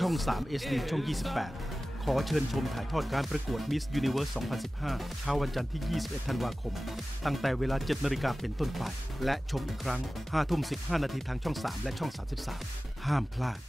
ช่อง 3 SD ช่อง 28 ขอเชิญชมถ่ายทอดการประกวด Miss Universe 2015 เช้าวันจันทร์ที่ 21 ธันวาคม ตั้งแต่เวลา 7 นาฬิกาเป็นต้นไป และชมอีกครั้ง 5 ทุ่ม 15 นาทีทางช่อง 3 และช่อง 33 ห้ามพลาด